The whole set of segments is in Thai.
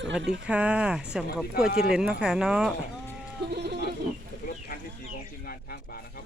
สวัสดีค่ะสำหรับครัวจิเลนเนาะค่ะเนาะรถคันที่สี่ของทีมงานช้างป่านะครับ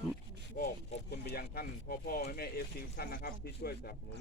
ก็ขอบคุณไปยังท่านพ่อพ่อแม่แม่เอฟซีท่านนะครับ ที่ช่วยสนับสนุน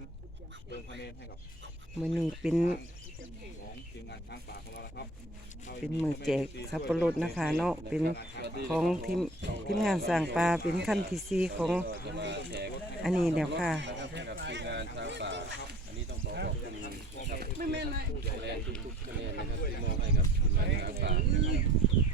เติมคะแนนให้กับมือนี้เป็น ของทีมงานช้างป่าของเรานะครับเป็นมือแจกสับปะรดนะคะเนาะเป็น ของทีมทีมงานสร้างปลาเป็นขั้นที่สี่ของอันนี้เดี๋ยวค่ะ นะครับสำหรับทีมงานช้างป่าอันนี้ต้องขอขอบคุณนะครับไม่แม่นแรงทุกๆคะแนนนะครับที่มอบให้กับทีมงานช้างป่า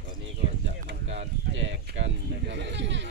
ตอนนี้ก็จะทำการแจก กันนะครับ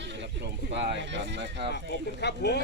ให้รับชมป้ายกันนะครับขอบคุณครับผม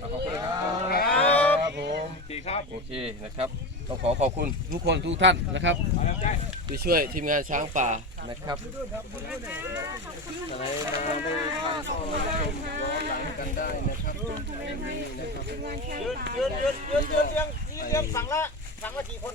ขอบคุณครับผมสี่ครับโอเคนะครับต้องขอขอบคุณทุกคนทุกท่านนะครับเอาน้ำใจที่ช่วยทีมงานช้างป่านะครับอะไรมาไม่ทันก็มาชมย้อนหลังกันได้นะครับนี่นะครับยืนยืนยืนยืนเรียงยืนเรียงฝั่งละฝั่งละกี่คน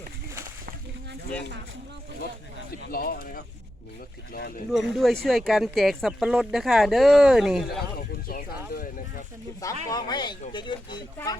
รถสิบล้อนะครับหนึ่ง รถสิบล้อเลยรวมด้วยช่วยกันแจกสับปะรดนะคะเด้อนี่ขอบคุณสองท่านด้วยนะครับสามกองไหมจะยืนกี่ฝั่ง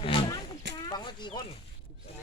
ฝั่งละกี่คน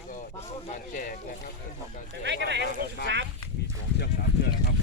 ก็ทำการแจกนะครับทำการแจกไม่ก็ได้สามมีสองเชือกสามเชือกนะครับ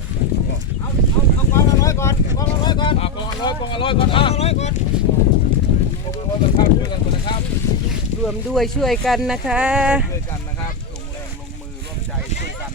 เอาเอาเอากองละร้อยก่อนกองละร้อยก่อนอะกองละร้อยกองละร้อยก่อนกออะงละร้อยก่อนขอบคุณครับช่วยกันก่อนนะครับรวมด้วยช่วยกันนะคะช่วยกันนะครับ ลงแรงลงมือร่วมใจช่วยกัน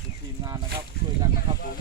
เป็นทีมงานนะครับช่วยกันนะครับผม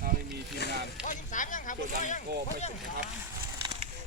ถ้าไม่มีทีมงาน ข้อที่สามยังครับ ช่วยกันยังก็ไม่เสร็จนะครับ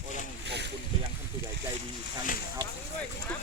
ก็ต้องขอบคุณไปยังท่านผู้ใหญ่ใจดีอีกครั้งหนึ่งนะครับ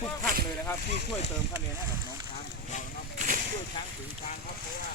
ทุกท่านเลยนะครับที่ช่วยเติมคะแนนให้กับน้องช้างของเรานะครับช่วยช้างถึงช้างครับเพราะว่า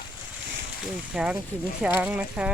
ช่วยช้างถึงช้างนะคะ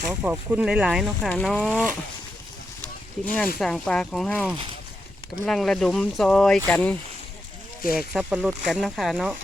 ขอขอบคุณหลายๆเนาะค่ะเนาะทีมงานสร้างปลาของเฮากำลังระดมซอยกัน แจกสับปะรดกันเนาะค่ะเนาะ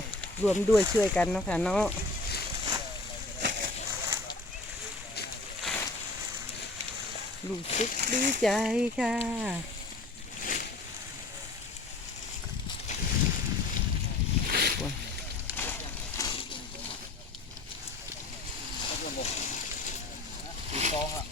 รวมด้วยช่วยกันเนาะค่ะเนาะ รู้สึกดีใจค่ะ สีฟองอะ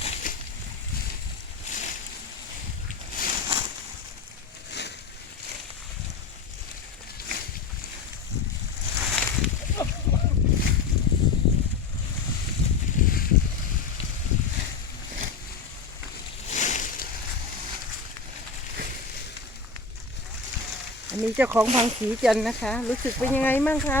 อันนี้เจ้าของพังสีจันทร์นะคะ รู้สึกเป็นยังไงมั่งคะ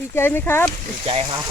ดีใจไหมครับ ดีใจครับ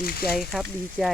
ดีใจครับดีใจ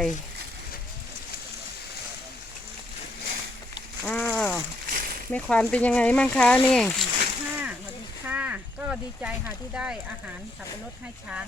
อ้าวแม่ควานเป็นยังไงมั่งคะนี่ ค่ะสวัสดีค่ะ ก็ดีใจค่ะที่ได้อาหารสับปะรดให้ช้าง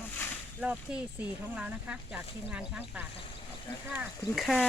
รอบที่4ของเรานะคะ จากทีมงานช้างป่าค่ะขอบคุณค่ะ คุณค่า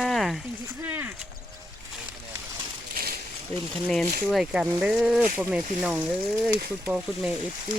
45 เติมคะแนนช่วยกันเด้อพ่อแม่พี่น้องเอ้ยคุณพ่อคุณแม่เอฟซี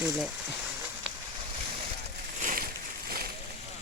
นี่แหละ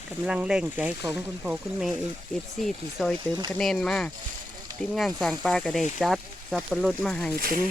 กำลังแรงใจของคุณพ่อคุณแม่เอฟซีที่ซอยเติมคะแนนมาทีมงานสร้างปลาก็ได้จัดสับปะรดมาให้เป็น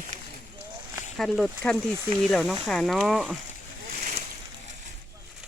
ขั้นรถขั้นที่สี่แล้วเนาะค่ะเนาะ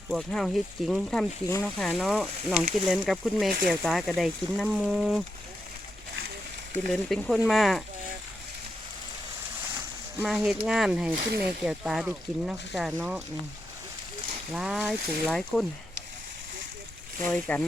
พวกเฮาเฮ็ดจริงทำจริงเนาะค่ะเนาะน้องกินเลนกับคุณแม่แก้วตาก็ได้กินน้ำมู พี่เลินเป็นคนมา มาเฮ็ดงานให้คุณแม่แก้วตาได้กินเนาะจ้าเนาะนี่หลายผู้หลายคนช่วยกัน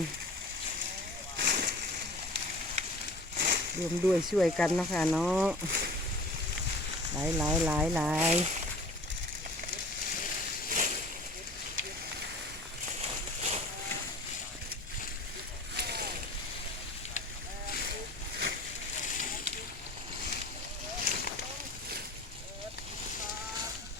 รวมด้วยช่วยกันเนาะค่ะเนาะหลายหลายหลายหลาย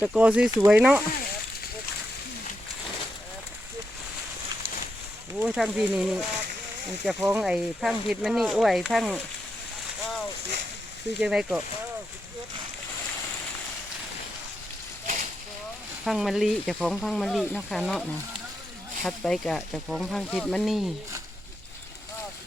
ตะโกสวยๆเนาะโอ้ยทั้งพี่นี่นี่มันจะคล้องไอ้ทั้งพิษมันนี่โอ้ยทั้งคือจังไรก็พังมะลิจะของพังมะลิเนาะค่ะเนาะนะถัดไปกะจะของพังพิษมันนี่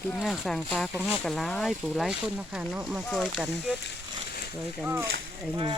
ทีมงานสั่งปลาของเฮากันหลายปู่หลายคนเนาะค่ะเนาะมาช่วยกันช่วยกันไอ้นี่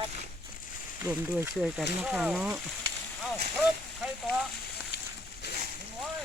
รวมด้วยช่วยกันเนาะค่ะเนาะเอาเพิ่มใครต่อโอ้ย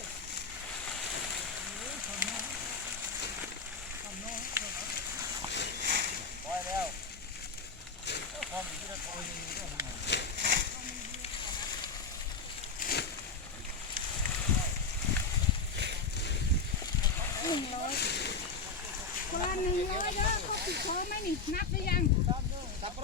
คนละหนึ่งร้อยเด้อครบสิบสองไหมนี่นับหรือยังสับปะ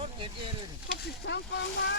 รดเกรดเอเลยครบสิบสองกองวะ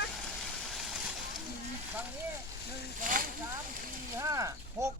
ฝั่งนี้หนึ่งสองสามสี่ห้าหก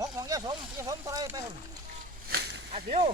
หกของยาสมยาสมเท่าไรไปหุ่นอะเดี๋ยว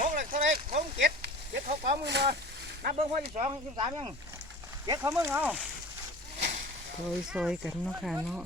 หกเลยเท่าไรของเจ็ดเจ็ดหกของมึงมานับเบิ้งว่าสิบสองสิบสามยังเจ็ดของมึงเอาช่วยช่วยกันเนาะค่ะเนาะ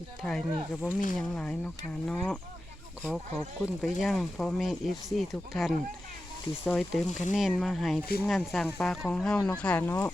สุดท้ายนี่ก็บ่มีหยังหลายเนาะค่ะเนาะ ขอขอบคุณไปยังพ่อแม่เอฟซีทุกท่านที่ซอยเติมคะแนนมาให้ทีมงานสั่งปลาของเฮาเนาะค่ะเนาะ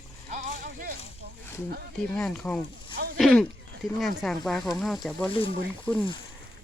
ทีมทีมงานของ ทีมงานสร้างปลาของเฮาจะบ่ลืมบุญคุณ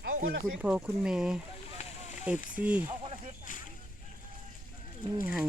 เอาคที่นละคุณพ่อคุณแม่เอฟซีนี่ให้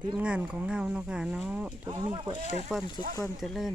ทีมงานของเฮาเนาะค่ะเนาะจงมีแต่ความสุขความเจริญ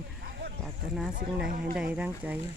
ปรารถนาสิ่งใดให้ใดดังใจเนะ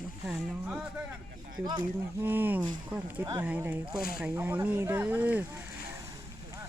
เนาะค่ะเนาะ อาเท่านั้นอยู่ดีมีแห้งความเจ็บย่าให้ใดความไข่อย่าให้มีเด้อ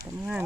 ทำงาน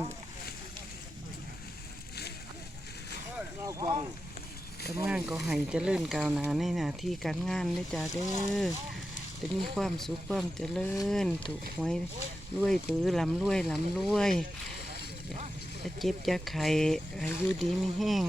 ทำงานก็ให้เจริญก้าวหน้าในหน้าที่การงานเด้จ้าเด้อจะมีความสุขความเจริญ ถูกหวยรวยปื้อลำรวยลำรวยจะเจ็บจะไข่อายุดีไม่แห้ง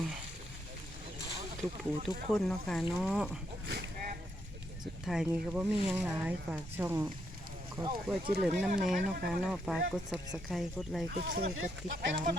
ทุกผู้ทุกคนเนาะค่ะเนาะ สุดท้ายนี้ก็บ่มียังหลายฝากช่องขอบคุณจิเหลินน้ำแน่เนาะค่ะเนาะฝากกด subscribe กดไลค์กดแชร์กดติดตาม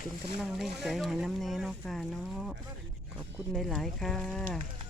เป็นกำลังแรงใจให้น้ำแน่เนาะค่ะเนาะขอบคุณหลายๆค่ะ